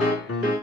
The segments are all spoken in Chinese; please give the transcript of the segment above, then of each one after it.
Música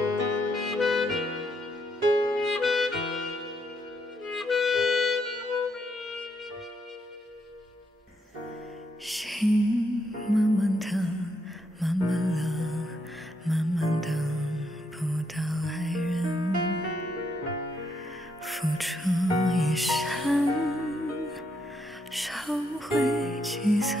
凄惨，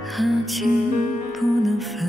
爱情不能分，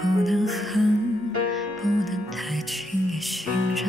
不能恨，不能太轻易信任，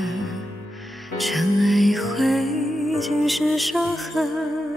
相爱一回尽是伤痕，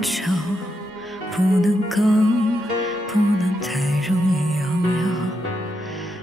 不能求，不能够，不能太容易拥有。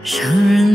伤人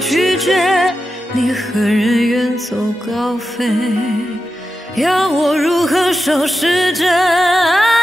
拒绝，你和人远走高飞，要我如何收拾这爱？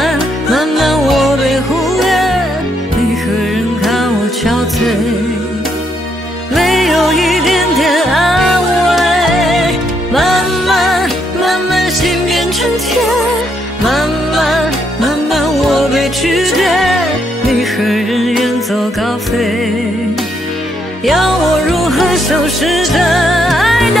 要我如何收拾这爱的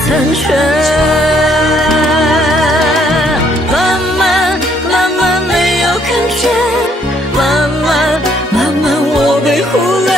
残缺？慢慢慢慢没有感觉，慢慢慢慢我被忽略，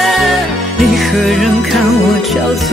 你何人看我憔悴。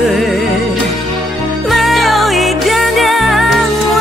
没有一点点安慰，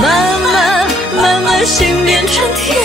慢慢慢慢心变成铁，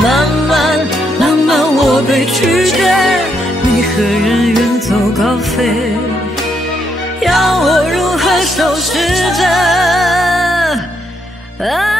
慢慢慢慢我被拒绝，一个人远走高飞，要我如何收拾这爱